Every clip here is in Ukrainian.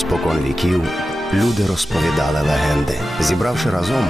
Спокон віків люди розповідали легенди. Зібравши разом,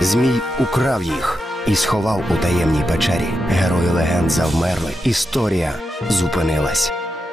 Змій украв їх і сховав у таємній печері. Герої легенд завмерли. Історія зупинилась.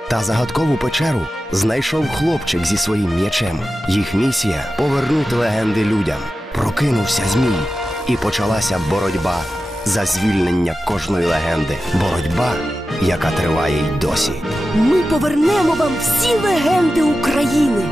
Та загадкову печеру знайшов хлопчик зі своїм м'ячем. Їх місія повернути легенди людям. Прокинувся Змій, і почалася боротьба за звільнення кожної легенди. Боротьба, яка триває й досі. Ми повернемо вам всі легенди України.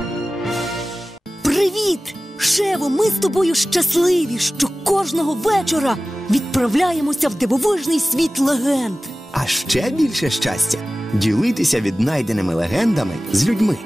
Привіт! Шево, ми з тобою щасливі, що кожного вечора відправляємося в дивовижний світ легенд. А ще більше щастя ділитися віднайденими легендами з людьми.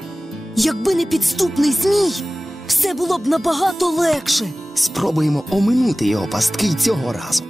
Якби не підступний змій, все було б набагато легше. Спробуємо оминути його пастки цього разу.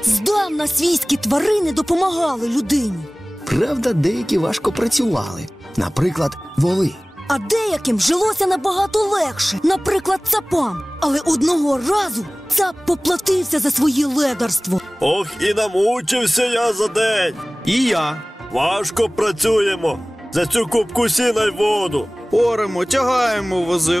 Здавна свійські тварини допомагали людині, Правда, деякі важко працювали. Наприклад, воли. а деяким жилося набагато легше, наприклад, цапам. Але одного разу цап поплатився за своє ледарство. Ох, і намучився я за день. І я. Важко працюємо за цю кубку сіна й воду. Оремо, тягаємо вози.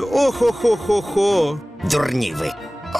Охо-хо-хо-хо. Дурні ви.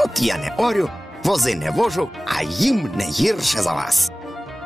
От я не орю, вози не вожу, а їм не гірше за вас.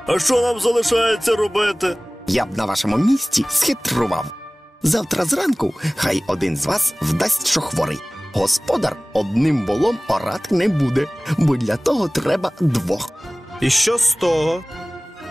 А що нам залишається робити? Я б на вашому місці схитрував. Завтра зранку хай один з вас вдасть, що хворий. Господар одним волом орати не буде, бо для того треба двох. І що з того?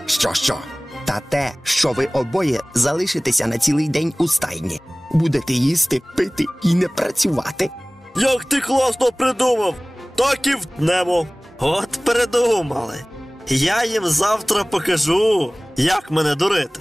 Що, що? Та те, що ви обоє залишитеся на цілий день у стайні. Будете їсти, пити і не працювати. Як ти класно придумав, так і втнемо. От придумали. Я їм завтра покажу, як мене дурити.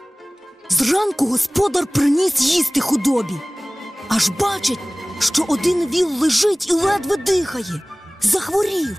Зранку господар приніс їсти худобі. Аж бачить, що один віл лежить і ледве дихає. Захворів.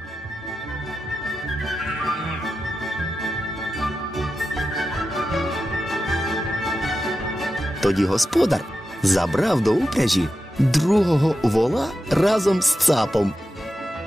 Тоді господар забрав до упряжі другого вола разом з цапом,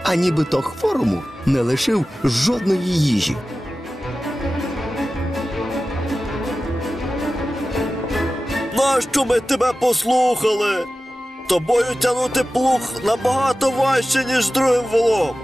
а нібито хворому не лишив жодної їжі. Нащо ми тебе послухали? Тобою тягнути плуг набагато важче, ніж другим волом.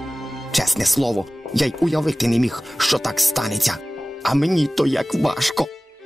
Чесне слово, я й уявити не міг, що так станеться. А мені то як важко.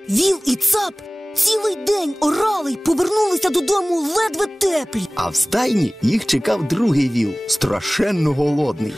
Віл і цап цілий день орали й повернулися додому ледве теплі. А в стайні їх чекав другий віл, страшенно голодний.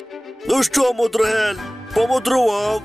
Ну що, мудрогель, помудрував?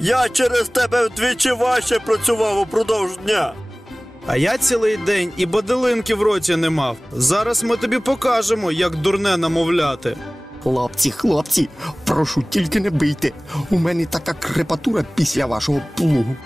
Я через тебе вдвічі важче працював упродовж дня. А я цілий день і боделинки в роті не мав. Зараз ми тобі покажемо, як дурне намовляти. Хлопці, хлопці, прошу тільки не бийте. У мене така крепатура після вашого плугу.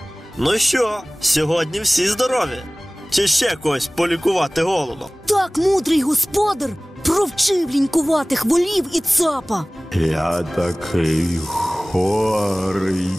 Ну що, сьогодні всі здорові? Чи ще когось полікувати голодом? Так мудрий господар провчив лінькуватих волів і цапа. Я такий хорий.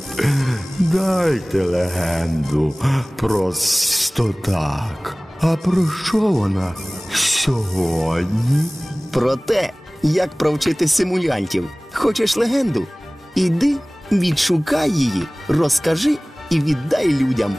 Дайте легенду просто так. А про що вона сьогодні? Про те, як провчити симулянтів. Хочеш легенду? Іди, відшукай її, розкажи і віддай людям.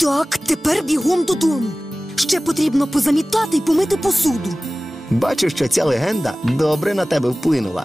Так, тепер бігом додому. Ще потрібно позамітати й помити посуду. Бачу, що ця легенда добре на тебе вплинула.